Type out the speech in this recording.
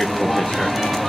pretty cool picture.